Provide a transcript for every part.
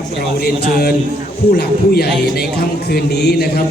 นนะครับ เราเรียนเชิญผู้หลักผู้ใหญ่ในค่ำคืนนี้นะครับ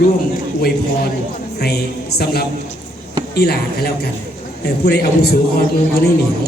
ร่วมอวยพรให้สำหรับอีหลากันแล้วกันเออผู้ใดอาวุโสก่อนเอาในเหนียว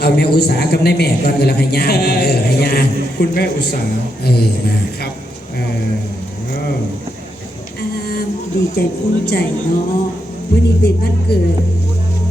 เอาแม่อุตสาหกับนายแม่ก่อนก็แล้วให้ยาเออให้ยาคุณแม่อุตสาหเออมาครับเอ่อเอออ่าดีใจภูมิใจเนาะวันนี้เป็นวันเกิด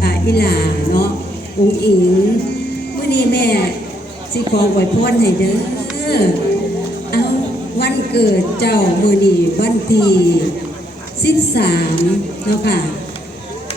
อ่าอิหลาเนาะองค์อิงวันนี้แม่ สิขอไว้พรให้เด้อ เอาวันเกิดเจ้ามือนีวันที่สิบสามเนาะค่ะ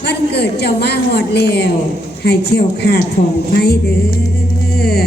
วันเกิดเจ้ามาหอดแล้วให้เชี่ยวขาดของไฟเด้อ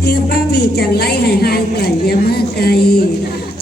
เตียงป้ามีจังไรให้หางไกลอย่ามาไกล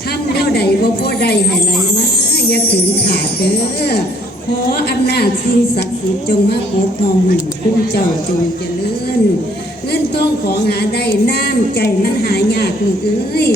ทำเท่าใดบ่พ่อใดให้ไหลมาอย่าขืนขาดเด้อขออำนาจสิ่งศักดิ์สิทธิ์จงมาปกครองคุ้มเจ้าจงเจริญ เงินทองของหาได้น้ำใจมันหายากลูกเอ้ย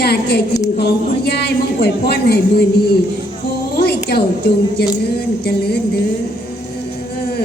จากใจจริงของคุณยายมั่งไว้พ่อนให้มือนี้ขอให้เจ้าจงเจริญเจริญเด้อ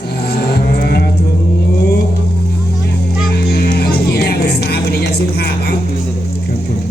สาธุที่ยาภาษาวันนี้ยาสุภาพเอาครับผม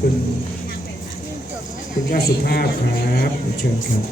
คุณคุณย่าสุภาพครับเชิญครับ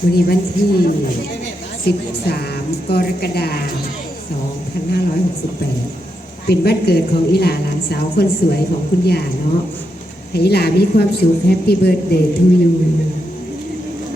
วันนี้วันที่ 13 กรกฎาคม 2568 เป็นวันเกิดของอิหลาหลานสาวคนสวยของคุณย่าเนาะให้อิหลามีความสุขแฮปปี้เบิร์ดเดย์ทูยู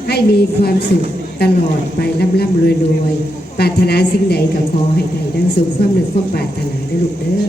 ให้มีความสุขตลอดไปร่ำร่ำรวยรวยปรารถนาสิ่งใดก็ขอให้ได้ดังสุขความหนึ่งความปรารถนาได้ลูกเด้อ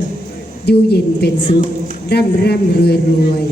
อยู่เย็นเป็นสุขร่ำร่ำรวยรวย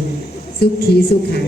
สุขขีสุขขัง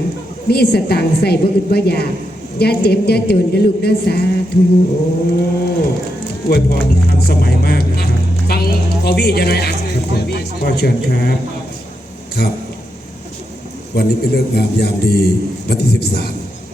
มีสตางใส่บ่อึดบ่อยากยาเจ็บยาจนเด้อลูกเด้อสาธุโอ้อวยพรทันสมัยมากนะครับฟังพอบี้จะหน่อยอะครับผมพ่อเชิญครับครับ วันนี้เป็นเรื่องงามยามดีวันที่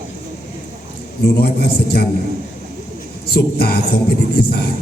13 หนูน้อยพระสจันทร์สุปตาของแผ่นดินอีสาน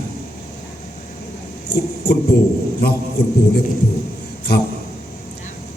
คุณคุณปู่เนาะคุณปู่เรียกคุณปู่ครับ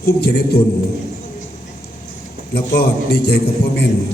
คุ้มใจในตัวหนูแล้วก็ดีใจกับพ่อแม่หนู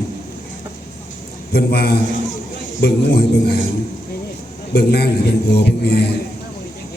เพิ่นว่าเบิ่งง่วยเบิ่งหาง เบิ่งนั่งให้เป็นพอเบิ่งแม่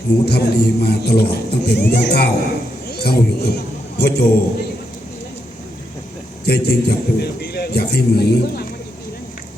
หนูทำดีมาตลอดตั้งแต่หนูย่างข้าวเข้าอยู่กับพ่อโจ ใจจริงจากปู่อยากให้หนู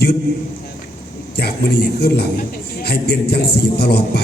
ยึดจากมณีขึ้นหลัง ให้เป็นจังสีตลอดไป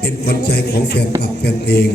เป็นขวัญใจของแฟนคลับแฟนเพลง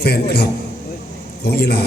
แฟนคลับของอีหลา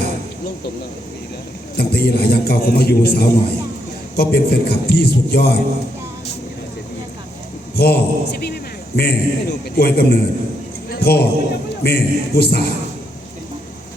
ตั้งแต่อีหลายังเก่าเขามาอยู่สาวหน่อย ก็เป็นแฟนคลับที่สุดยอด พ่อ แม่อวยกำเนิด พ่อแม่ผู้สา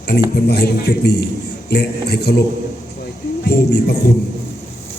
อันนี้เป็นวายบางจุดนี้และให้เคารพผู้มีพระคุณ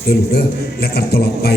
เดินเด้อและกันตลอดไป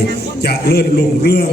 จะเลื่อนลงเรื่อง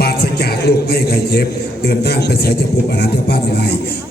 ปราศจากโรคให้ใครเจ็บเดินทางไปสายจะพบอาหารที่บ้านไง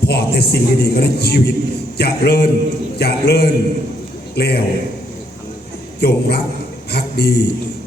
พ่อแต่สิ่งดีๆก็ในชีวิต จะเลื่อนจะเลื่อนแล้ว จงรักภักดี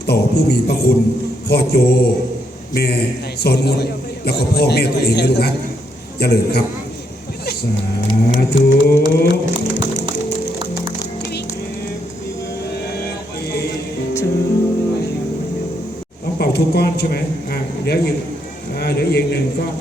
ต่อผู้มีพระคุณพ่อโจ แม่สอนมุนแล้วก็พ่อแม่ตัวเองนะลูกนะเจริญครับ สาธุต้องเป่าทุกก้อนใช่ไหมอ่าเดี๋ยวอีกอ่าเดี๋ยวอีกหนึ่งก้อน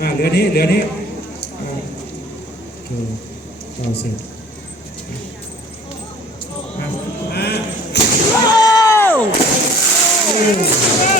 อ่าเหลือนี้เหลือนี้อ่าโอเคเป่าเสร็จอะอ่า โอ้ โอ้ Oh! มื่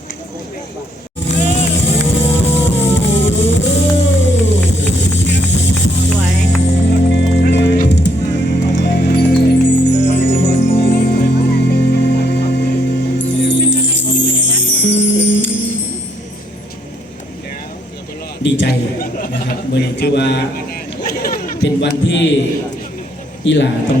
อีหลาต้อง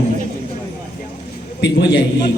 เป็นผู้ใหญ่อีก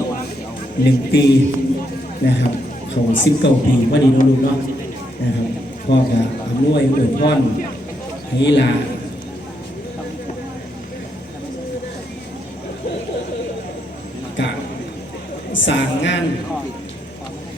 หนึ่งปีนะครับของสิบเก้าปีว่าดีน้องลูกเนาะนะครับพ่อกับอำนวยเปิดพ่อนให้อีหลากะสร้างงาน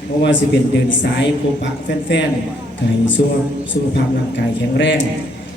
เพราะว่าสิเป็นเดินสายพบปะแฟนๆกายสุขสุขภาพร่างกายแข็งแรง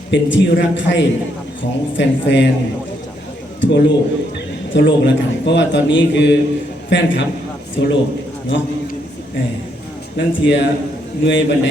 เป็นที่รักใคร่ของแฟนๆ ทั่วโลกทั่วโลกแล้วกันเพราะว่าตอนนี้คือแฟนคลับทั่วโลกเนาะเออนั่งเทียเมื่อยบันได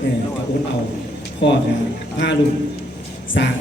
เออกระอุนเอาพ่อกับผ้าลูกสร้าง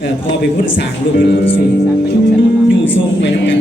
เออพ่อเป็นคนสร้างลูกเป็นคนสูงอยู่ทรงไปน้ำกัน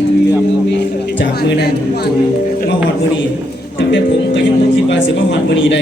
จากมือนั้นจนมาหอดมือนี้ตั้งแต่ผมก็ยังไม่คิดว่าเสิมาหอดมือนี้ได้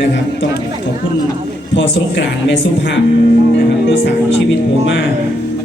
นะครับ ต้องขอบคุณพอสงกรานต์แม่สุภาพนะครับผู้สางชีวิตผมมาก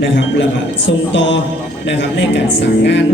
นะครับแล้วก็ทรงต่อนะครับในการสั่งงาน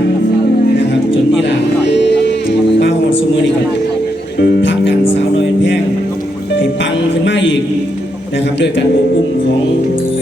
นะครับ จนนี่ล่ะมาหอดสมือนี้ก็พักดันสาวน้อยแพงให้ปังขึ้นมาอีกนะครับด้วยการอบอุ้มของ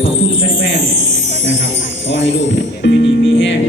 ขอบคุณแฟนๆนะครับขอให้ลูกมีดีมีแห้ง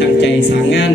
ตั้งใจสางงาน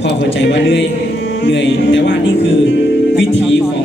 พ่อเข้าใจว่าเหนื่อยเหนื่อย แต่ว่านี่คือวิถีของ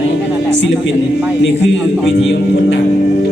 ศิลปินนี่คือวิถีของคนดัง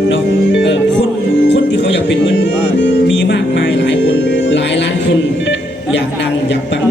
เนาะเออคน เขาอยากเป็นเหมือนหนูมีมากมายหลายคน หลายล้านคน อยากดังอยากปัง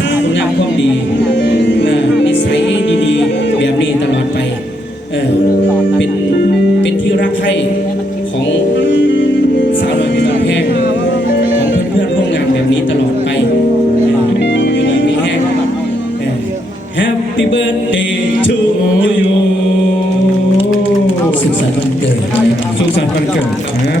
ขสันต์วันเกิดนะครับสุขสันต์วันเกิดครับ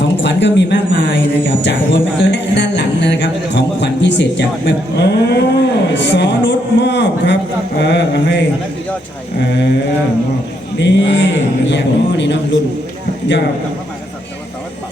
ของขวัญก็มีมากมายนะครับ จากคนและด้านหลังนะครับ ของขวัญพิเศษจากแม่อ๋อสอนุชมอบครับเออเอาให้เออมอบนี่นะอครัย่าบงผมน้อนี่เนาะรุ่นอย่า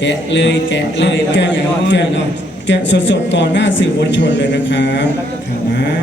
แกะเลยแกะเลยแกะอย่างน้อแกะเนาะแกะสดๆต่อหน้าสื่อมวลชนเลยนะครับครับอ่า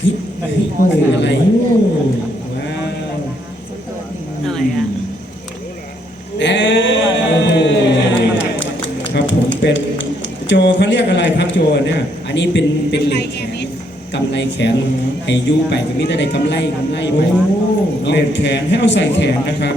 พิษคืออะไร ว้าว หน่อยอะ เอ้โอ้โหครับผมเป็นโจเขาเรียกอะไรครับโจเนี่ย อันนี้เป็นเป็นเหล็กแขนกำไรแขนให้อยูไปก็มีแต่ได้กำไรกำไรโอ้ไปเลนแขนให้เอาใส่แขนนะครับ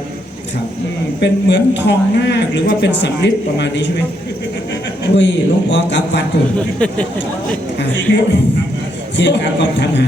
ครับอืมเป็นเหมือนทองนาคหรือว่าเป็นสำริดประมาณนี้ใช่ไหมด้วยหลวงพ่อกลับวัดถูกอะเชี่ยการกอบทำหา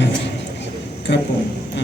ครับผมอ่า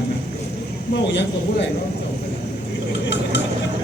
เมายักษ์ตัวผู้ใหญ่เนาะ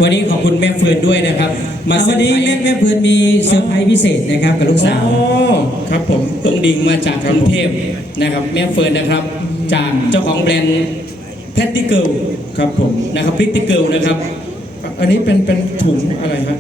วันนี้ขอบคุณแม่เฟื่อนด้วยนะครับ มามาวันนี้เซอร์ไพรแม่ส์แม่เพื่อนมีเซอร์ไพรส์พิเศษนะครับกับลูกสาวโอ้ครับผมตรงดิ่งมาจากกรุงเทพนะครับ แม่เฟิร์นนะครับ จากเจ้าของแบรนด์แพตติเกิลครับผมนะครับพิตติเกิลนะครับ อันนี้เป็นเป็นถุงอะไรครับ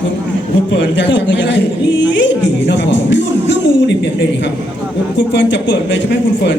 คุณคุณเปิดยังเจ้าจะก็ไม่ยังได้ถูกดีดีเนาะพ่อรุ่นก็มูนี่เปรียบได้ดีครับคุณคุณเฟิร์นจะเปิดเลยใช่ไหมคุณเฟิร์น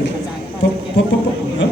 พบพบพบพบเอ้า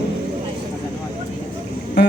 เอ่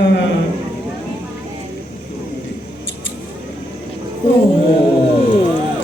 อโอ้โห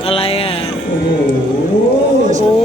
อะไรอะโอ้โห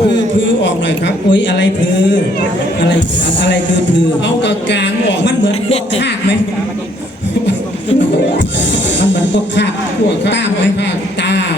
พือพือออกหน่อยครับโอ้ยอะไรพืออะไรอะไรคือพือเอากกลางออกมันเหมือนพวกคากไหมมันเหมือนพวกคากพวกข้าตามมไหไหมมข้ามตาม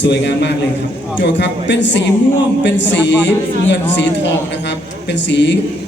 สวยงามมากเลยครับโจครับ เป็นสีม่วง เป็นสีเงินสีทองนะครับ เป็นสี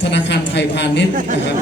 ธนาคารไทยพาณิชย์นะครับ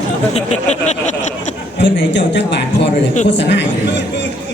เพื่อนไหนเจ้าจักบาทพอเลยโฆษณาอยู่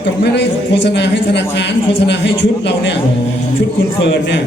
กับไม่ได้โฆษณาให้ธนาคารโฆษณาให้ชุดเราเนี่ย ชุดคุณเฟิร์นเนี่ย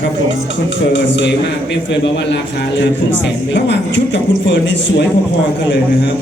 ครับผมคุณเฟิร์นสวยมากแม่เฟิร์นบอกว่าราคาเลยครึ่งแสนเลยระหว่างชุดกับคุณเฟิร์นนี่สวยพอๆกันเลยนะครับ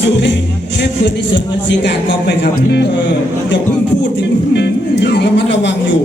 อยู่แม่แม่เพื่อนในสวนเหมือนสีกากองไปครับเอออย่าเพิ่งพูดถึงระมัดระวังอยู่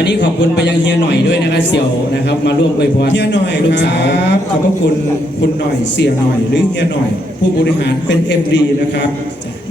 วันนี้ขอบคุณไปยังเฮียหน่อยด้วยนะครับเสี่ยวนะครับ มาร่วมอวยพรเฮียหน่อยลูกคสาวรับขอบพระคุณคุณหน่อยเสียหน่อย หรือเฮียหน่อย ผู้บริหารเป็น MD นะครับ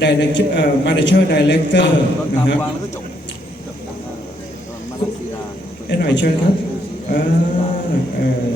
Director เอ่อ Manager Director นะครับเอ้หน่อยเชิญครับอ่าเออ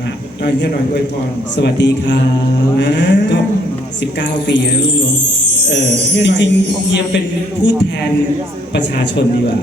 อะหน่อยเฮียหน่อยอวยพรสวัสดีครับอ่าก็19 ปีแล้วลูกเนาะ เออจริงๆเฮียเป็นผู้แทนประชาชนดีกว่า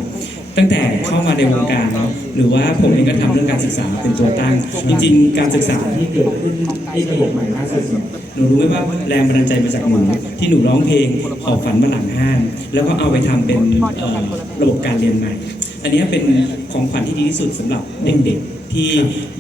ตั้งแต่เข้ามาในวงการเนาะหรือว่าผมเองก็ทำเรื่องการศึกษาเป็นตัวตั้ง จริง ๆ การศึกษาที่เกิดขึ้นในระบบใหม่ล่าสุดเนี่ยหนูรู้ไหมว่าแรงบันดาลใจมาจากหนูที่หนูร้องเพลงขอฝันมาหลังห้างแล้วก็เอาไปทำเป็นระบบการเรียนใหม่ อันเนี้ยเป็นของขวัญที่ดีที่สุดสำหรับเด็กๆที่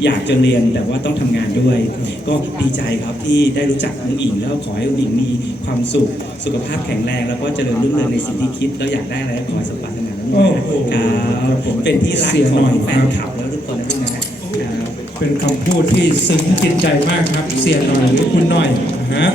อยากจะเรียนแต่ว่าต้องทำงานด้วย ก็ดีใจครับที่ได้รู้จักน้องอิงแล้วขอให้น้องอิงมีความสุขสุขภาพแข็งแรง แล้วก็เจริญรุ่งเรืองในสิ่งที่คิดแล้วอยากได้อะไรก็ขอให้สมปรารถนานะลูกโอ้นะโหครับเป็นที่รักเสียขหน่ออยงแฟครันบคลับแล้วทุกคนนะลูกนะครับเป็นคำพูดที่ซึ้งจิตใจมากครับ เสียหน่อยหรือคุณหน่อยนะฮะ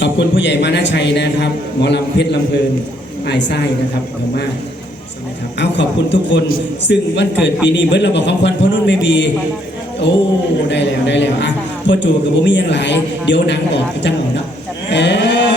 ขอบคุณผู้ใหญ่มานาชัยนะครับ หมอลำเพชรลำเพลินอายไส้นะครับขอบคุณมากนะ ครับเอาขอบคุณทุกคน ซึ่งวันเกิดปีนี้เบิร์ดเราบอกของควันพ่อนุ่นไม่บีโอ้ได้แล้วได้แล้วอะพ่อจูกับบุมี่ยังหลายเดี๋ยวหนังออกจังออกเนาะเออ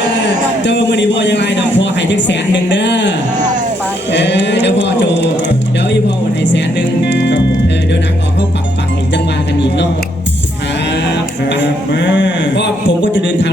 เจ้ามือดีพ่อยังไรเนาะพ่อให้จักแสนหนึ่งเด้อเออเดี๋ยวพ่อโจเดี๋ยวอีพ่อวันให้แสนหนึ่งครับผมเออเดี๋ยวหนังออกเข้าปักปังอีกจังหวะกันอีกเนาะครับครับมา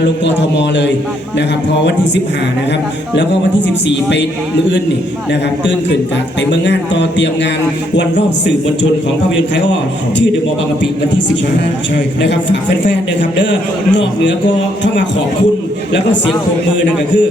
ลงกทมเลยนะครับพอวันที่15นะครับแล้วก็วันที่ 14 ไปมืออื่นนี่นะครับตื่นขึ้นกับไปเมืองงานต่อเตรียมงานวันรอบสื่อมวลชนของภาพยนตร์ไทยอ้อที่เดอะมอลล์บางกะปิวันที่ 15ใช่ครับนะครับฝากแฟนๆนะครับเด้อนอกเหนือก็เข้ามาขอบคุณ แล้วก็เสียงปรบมือนั่นก็คือ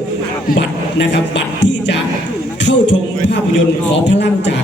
บัตรนะครับบัตรที่จะ เข้าชมภาพยนตร์ขอพลังจาก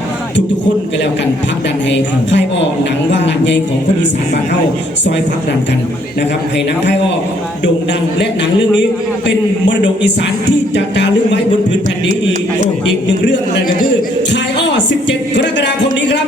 ทุกๆคนก็แล้วกันพักดันให้ค่ายอ้อหนังว่าหนังใหญ่ของคนอีสานบ้านเฮาซอยพักดันกันนะครับ ให้หนังค่ายอ้อโด่งดังและหนังเรื่องนี้เป็นมรดกอีสานที่จะจารึกไว้บนผืนแผ่นนี้อีกอีกหนึ่งเรื่องนั่นก็คือค่ายอ้อ 17 กรกฎาคมนี้ครับ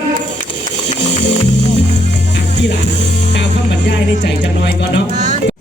อะที่หลังกล่าวคำบรรยายในใจจังน้อยก่อนเนาะ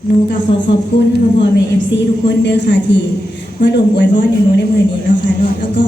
หนูก็ขอขอบคุณพ่อพ่อแม่เอฟซีทุกคนเด้อค่ะที่ มาดมอวยพรในหนูในมือนี้เนาะค่ะเนาะแล้วก็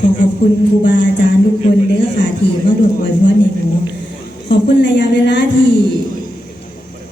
ขอขอบคุณครูบาอาจารย์ทุกคนเด้อค่ะที่มาดมอวยพรในหนูขอบคุณระยะเวลาที่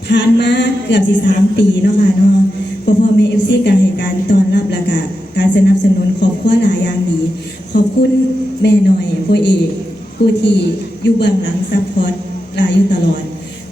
ผ่านมาเกือบสิสามปีเนาะค่ะเนาะพ่อพ่อแม่เอฟซีการให้การต้อนรับและก็การสนับสนุนครอบครัวหลายอย่างดีขอบคุณแม่หน่อยพ่อเอกผู้ที่อยู่เบื้องหลังซัพพอร์ตลายอยู่ตลอด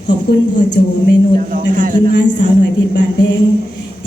ขอบคุณพ่อโจเมนุษนะคะที่มาสาวหน่อยเพชรบานแพง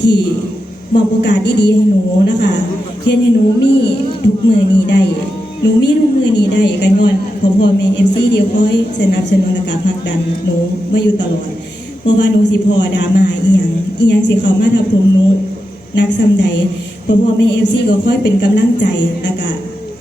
ที่ มอบโอกาสดีๆให้หนูนะคะเทียนให้หนูมีทุกมือนี้ได้หนูมีทุกมือนี้ได้กันย้อนพอพ่อแม่เอฟซีเดียวคอยสนับสนุนและการผลักดันหนูมาอยู่ตลอดเพราะว่าหนูสิพอดามาอีหยังอีหยังสิเขามาทับถมหนูนักซ้ำใดพอพ่อแม่เอฟซีก็ค่อยเป็นกำลังใจและก็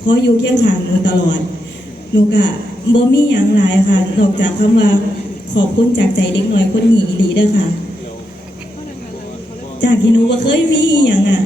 คอยอยู่เคียงข้างหนูตลอดหนูกะบ่มีหยังหลายค่ะนอกจากคำว่าขอบคุณจากใจเด็กน้อยคนนี้อีหลีเด้อค่ะ จากที่หนูว่าเคยมีอย่างอะ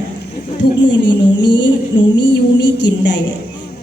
ทุกมือนี้หนูมีหนูมีอยู่มีกินได้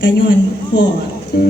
กะย้อนพ่อ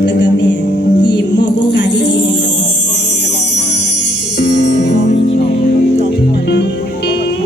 แล้วก็แม่ที่มอบโอกาสดีๆให้เรา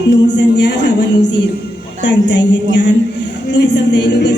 หนูสัญญาค่ะว่าหนูสิตั้งใจเห็นงานเมื่อสำเร็จหนูก็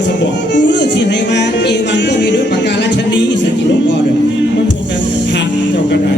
งยกกระสบอกเออสิให้มาเอวังก็มีด้วยปากการัชนีสกิโลกอเด้อมันคงเป็นหักเจ้ากระได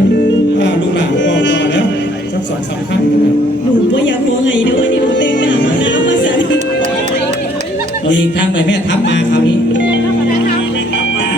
อ่าลูกหลานบอกต่อแล้วสักสองสามครั้งก็ได้หนูก็อยากหัวไงด้วยนี่หนูเต้นหนามาน้ำมาสั่นเอาอีกทางไปแม่ทับมาคราวนี้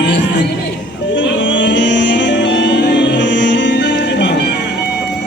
อ่า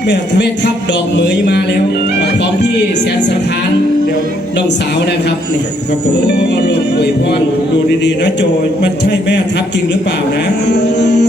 แม่ทแม่ทับดอกเหมยมาแล้วของพี่แสนสถานเดี๋ยวน้องสาวนะครับนี่ครับผมโอ้มาร วมอวยพรดูดีๆนะโจมันใช่แม่ทัพจริงหรือเปล่านะ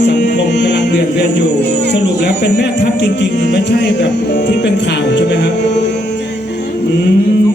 สังคมกำลังเรียนเรียนอยู่ สรุปแล้วเป็นแม่ทัพจริงๆไม่ใช่แบบที่เป็นข่าวใช่ไหมครับอืม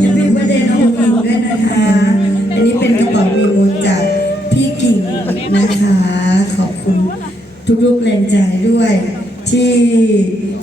อย่าเป็นประเด็นน้องอิงด้วยนะคะ อันนี้เป็นกระเป๋ามีมูลจากพี่กิ่งนะคะ ขอบคุณทุกๆแรงใจด้วยที่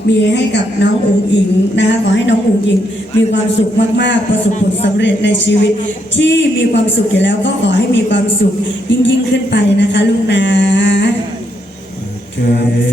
มีให้กับน้องอุ๋งอิงนะคะขอให้น้องอุ๋งอิง มีความสุขมากๆ ประสบผลสำเร็จในชีวิต ที่มีความสุขอยู่แล้วก็ขอให้มีความสุขยิ่งๆขึ้นไปนะคะลูกนะ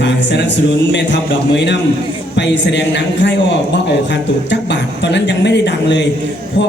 ฝากสนับสนุนแม่ทับดอกเหมยนำไปแสดงหนังค่ายอ้อบ่เอาคาตูจักบาท ตอนนั้นยังไม่ได้ดังเลยพ่อ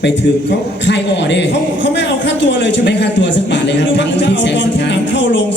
ไปถือเขาค่ายอ้อเด้เขาเขาไม่เอาค่าตัวเลยใช่ไหมไม่ค่าตัวสักบาท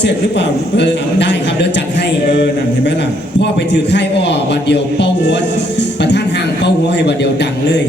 เข้าโรงเสร็จหรือเปล่าเออได้ครับเดี๋ยวจัดให้เออนั่นเห็นไหมล่ะพ่อไปถือค่ายอ้อบัดเดียวเป้าหัวประท่านห่างเป้าหัวให้บัดเดียวดังเลย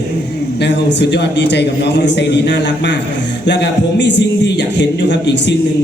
นะครับสุดยอดดีใจกับน้องนิสัยดีน่ารักมาก แล้วก็ผมมีสิ่งที่อยากเห็นอยู่ครับอีกสิ่งหนึ่ง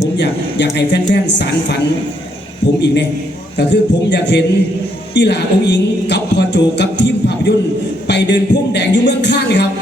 ผมอยากอยากให้แฟนๆสารฝัน ผมอีกเนี่ยก็คือผมอยากเห็นอีหลาองอิงกับพอโจกับทีมภาพยนตร์ไปเดินพุ่มแดงอยู่เมืองข้างครับ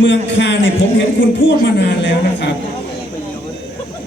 เมืองคานเนี่ยผมเห็นคุณพูดมานานแล้วนะครับ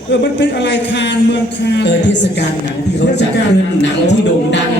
เออมันเป็นอะไรคานเมืองคานเออเทศกาลหนังที่เขาจัดขึ้นหนังที่โด่งดัง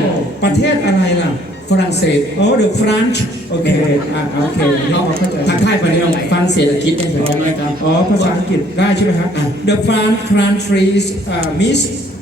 ประเทศอะไรล่ะ ฝรั่งเศสอ๋อเดี๋ยวฟรานช์โอเคอ่าโอเคเนาะเข้าใจทักทายไปในองฟังเศรษฐกิจได้ไหมครับอ๋อภาษาอังกฤษได้ใช่ไหมครับอะ The France countries uh, Miss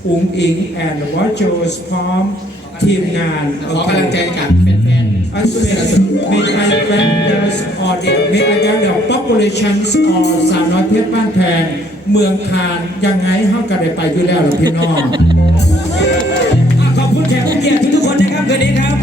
อุงอิง and Watchers พร้อมทีมงานขอกำลังใจกับแฟน As may I vendors or the may I gather populations or สาวน้อยเพชรบ้านแพงเมืองคานยังไงเฮาก็ได้ไปอยู่แล้วล่ะพี่น้องๆอะขอบคุณแขกผู้เกียรติทุกๆคนนะครับคืนนี้ครับ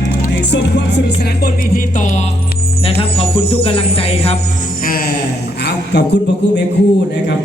ส่งความสนุกสนานบนเวทีต่อนะครับ ขอบคุณทุกกำลังใจครับอ่าเอาขอบคุณพ่อคู่แม่คู่นะครับ